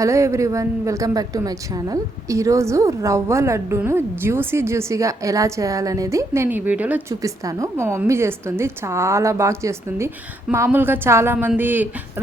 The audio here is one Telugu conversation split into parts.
Hello everyone welcome back to my channel. ఈరోజు రవ్వ లడ్డూను జ్యూసీ జ్యూసీగా ఎలా చేయాలనేది నేను ఈ వీడియోలో చూపిస్తాను. మా మమ్మీ చేస్తుంది చాలా బాగా చేస్తుంది. మామూలుగా చాలామంది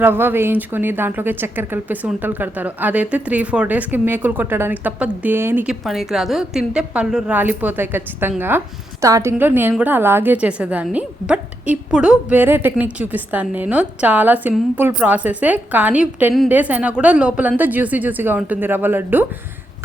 రవ్వ వేయించుకొని దాంట్లోకి చక్కెర కలిపేసి ఉంటలు కడతారు. అదైతే త్రీ ఫోర్ డేస్కి మేకులు కొట్టడానికి తప్ప దేనికి పనికి రాదు. తింటే పళ్ళు రాలిపోతాయి ఖచ్చితంగా. స్టార్టింగ్లో నేను కూడా అలాగే చేసేదాన్ని. బట్ ఇప్పుడు వేరే టెక్నిక్ చూపిస్తాను నేను. చాలా సింపుల్ ప్రాసెసే కానీ టెన్ డేస్ అయినా కూడా లోపలంతా జ్యూసీ జ్యూసీగా ఉంటుంది రవ్వ లడ్డు.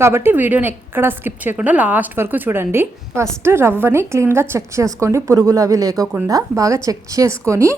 కాబట్టి వీడియోని ఎక్కడ స్కిప్ చేయకుండా లాస్ట్ వరకు చూడండి. ఫస్ట్ రవ్వని క్లీన్గా చెక్ చేసుకోండి. పురుగులు అవి లేకోకుండా బాగా చెక్ చేసుకొని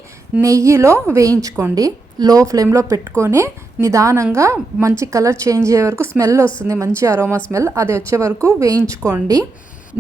నెయ్యిలో వేయించుకోండి. లో ఫ్లేమ్లో పెట్టుకొని నిదానంగా మంచి కలర్ చేంజ్ అయ్యే వరకు స్మెల్ వస్తుంది. మంచి అరోమా స్మెల్ అది వచ్చే వరకు వేయించుకోండి.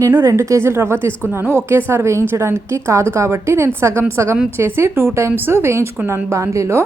నేను రెండు కేజీలు రవ్వ తీసుకున్నాను. ఒకేసారి వేయించడానికి కాదు కాబట్టి నేను సగం సగం చేసి టూ టైమ్స్ వేయించుకున్నాను బాండ్లీలో.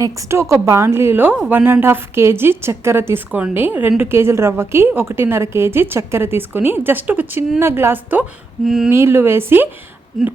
నెక్స్ట్ ఒక బాండ్లీలో వన్ అండ్ హాఫ్ కేజీ చక్కెర తీసుకోండి. రెండు కేజీల రవ్వకి ఒకటిన్నర కేజీ చక్కెర తీసుకొని జస్ట్ ఒక చిన్న గ్లాస్తో నీళ్ళు వేసి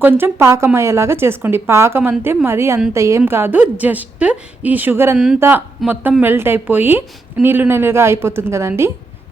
కొంచెం పాకం అయ్యేలాగా చేసుకోండి. పాకం అంతే మరీ అంత ఏం కాదు. జస్ట్ ఈ షుగర్ అంతా మొత్తం మెల్ట్ అయిపోయి నీళ్ళు నీళ్ళుగా అయిపోతుంది కదండి.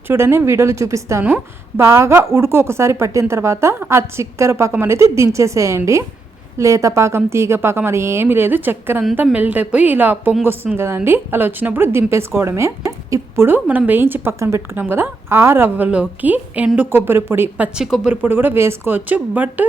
చూడండి వీడియోలో చూపిస్తాను. బాగా ఉడుకు ఒకసారి పట్టిన తర్వాత ఆ చక్కెర పాకం అనేది దించేసేయండి. లేత పాకం తీగ పాకం అది ఏమీ లేదు. చక్కెర అంతా మెల్ట్ అయిపోయి ఇలా పొంగు వస్తుంది కదండి. అలా వచ్చినప్పుడు దింపేసుకోవడమే. ఇప్పుడు మనం వేయించి పక్కన పెట్టుకున్నాం కదా ఆ రవ్వలోకి ఎండు కొబ్బరి పొడి పచ్చి కొబ్బరి పొడి కూడా వేసుకోవచ్చు. బట్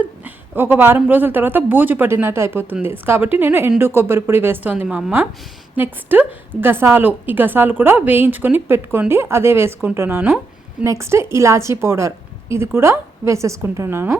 ఒక వారం రోజుల తర్వాత బూజు పట్టినట్టు అయిపోతుంది. కాబట్టి నేను ఎండు కొబ్బరి పొడి వేస్తోంది మా అమ్మ. నెక్స్ట్ గసాలు. ఈ గసాలు కూడా వేయించుకొని పెట్టుకోండి. అదే వేసుకుంటున్నాను. నెక్స్ట్ ఇలాచీ పౌడర్. ఇది కూడా వేసేసుకుంటున్నాను.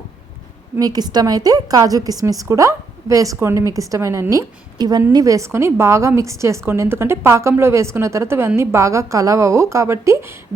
మీకు ఇష్టమైతే కాజు కిస్మిస్ కూడా వేసుకోండి. మీకు ఇష్టమైనన్ని. ఇవన్నీ వేసుకొని బాగా మిక్స్ చేసుకోండి. ఎందుకంటే పాకంలో వేసుకున్న తర్వాత ఇవన్నీ బాగా కలవవు. కాబట్టి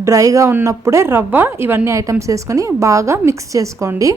డ్రైగా ఉన్నప్పుడే రవ్వ ఇవన్నీ ఐటమ్స్ వేసుకొని బాగా మిక్స్ చేసుకోండి.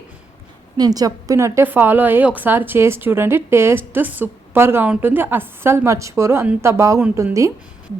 నేను చెప్పినట్టే ఫాలో అయ్యి ఒకసారి చేసి చూడండి. టేస్ట్ సూపర్గా ఉంటుంది. అస్సలు మర్చిపోరు. అంత బాగుంటుంది.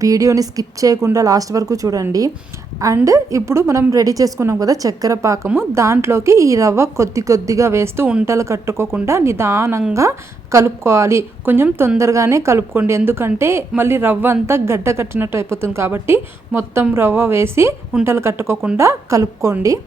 వీడియోని స్కిప్ చేయకుండా లాస్ట్ వరకు చూడండి. అండ్ ఇప్పుడు మనం రెడీ చేసుకున్నాం కదా చక్కెర పాకము. దాంట్లోకి ఈ రవ్వ కొద్ది కొద్దిగా వేస్తూ ఉంటలు కట్టుకోకుండా నిదానంగా కలుపుకోవాలి. కొంచెం తొందరగానే కలుపుకోండి. ఎందుకంటే మళ్ళీ రవ్వ అంతా గడ్డ కట్టినట్టు అయిపోతుంది కాబట్టి మొత్తం రవ్వ వేసి ఉంటలు కట్టుకోకుండా కలుపుకోండి.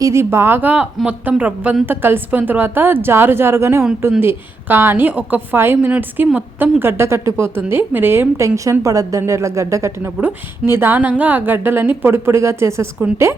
ఇది బాగా మొత్తం రవ్వంతా కలిసిపోయిన తర్వాత జారు జారుగానే ఉంటుంది. కానీ ఒక ఫైవ్ మినిట్స్కి మొత్తం గడ్డ కట్టిపోతుంది. మీరు ఏం టెన్షన్ పడద్దండి అట్లా గడ్డ కట్టినప్పుడు. నిదానంగా ఆ గడ్డలన్నీ పొడి పొడిగా చేసేసుకుంటే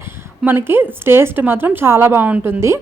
మనకి టేస్ట్ మాత్రం చాలా బాగుంటుంది.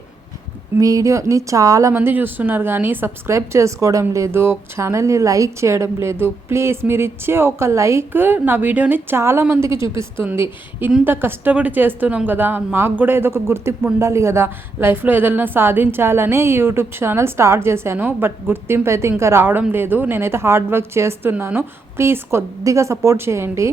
వీడియోని చాలామంది చూస్తున్నారు కానీ సబ్స్క్రైబ్ చేసుకోవడం లేదు ఛానల్ని లైక్ చేయడం లేదు. ప్లీజ్ మీరు ఇచ్చే ఒక లైక్ నా వీడియోని చాలామందికి చూపిస్తుంది. ఇంత కష్టపడి చేస్తున్నాం కదా మాకు కూడా ఏదో ఒక గుర్తింపు ఉండాలి కదా. లైఫ్లో ఏదైనా సాధించాలనే ఈ యూట్యూబ్ ఛానల్ స్టార్ట్ చేశాను బట్ గుర్తింపు అయితే ఇంకా రావడం లేదు. నేనైతే హార్డ్ వర్క్ చేస్తున్నాను. ప్లీజ్ కొద్దిగా సపోర్ట్ చేయండి.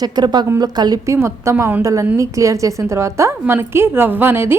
చక్కెర పాకంలో కలిపి మొత్తం ఆ ఉండలన్నీ క్లియర్ చేసిన తర్వాత మనకి రవ్వ అనేది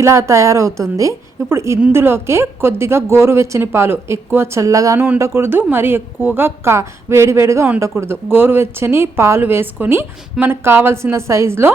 ఇలా తయారవుతుంది. ఇప్పుడు ఇందులోకే కొద్దిగా గోరువెచ్చని పాలు ఎక్కువ చల్లగాను ఉండకూడదు మరి ఎక్కువగా కా వేడివేడిగా ఉండకూడదు. గోరువెచ్చని పాలు వేసుకొని మనకు కావాల్సిన సైజులో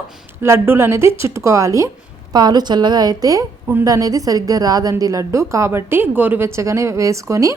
లడ్డూలు అనేది చుట్టుకోవాలి. పాలు చల్లగా అయితే ఉండ అనేది సరిగ్గా రాదండి లడ్డు. కాబట్టి గోరువెచ్చగానే వేసుకొని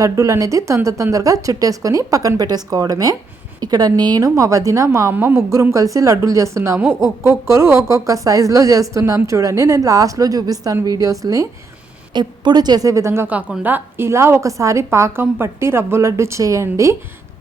లడ్డూలు అనేది తొందర తొందరగా చుట్టేసుకొని పక్కన పెట్టేసుకోవడమే. ఇక్కడ నేను మా వదిన మా అమ్మ ముగ్గురం కలిసి లడ్డూలు చేస్తున్నాము. ఒక్కొక్కరు ఒక్కొక్క సైజులో చేస్తున్నాం చూడండి. నేను లాస్ట్లో చూపిస్తాను వీడియోస్ని ఎప్పుడు చేసే విధంగా కాకుండా ఇలా ఒకసారి పాకం పట్టి రవ్వ లడ్డు చేయండి.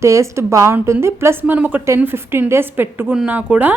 టేస్ట్ బాగుంటుంది. ప్లస్ మనం ఒక టెన్ ఫిఫ్టీన్ డేస్ పెట్టుకున్నా కూడా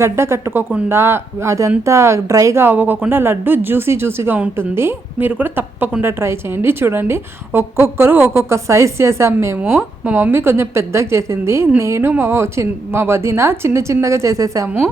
గడ్డ కట్టుకోకుండా అదంతా డ్రైగా అవ్వకోకుండా లడ్డు జ్యూసీ జ్యూసీగా ఉంటుంది. మీరు కూడా తప్పకుండా ట్రై చేయండి. చూడండి ఒక్కొక్కరు ఒక్కొక్క సైజ్ చేసాం మేము. మా మమ్మీ కొంచెం పెద్దగా చేసింది. నేను మా చిన్ మా వదిన చిన్న చిన్నగా చేసేసాము.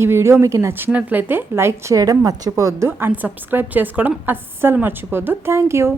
ఈ వీడియో మీకు నచ్చినట్లయితే లైక్ చేయడం మర్చిపోవద్దు. అండ్ సబ్స్క్రైబ్ చేసుకోవడం అస్సలు మర్చిపోవద్దు. Thank you.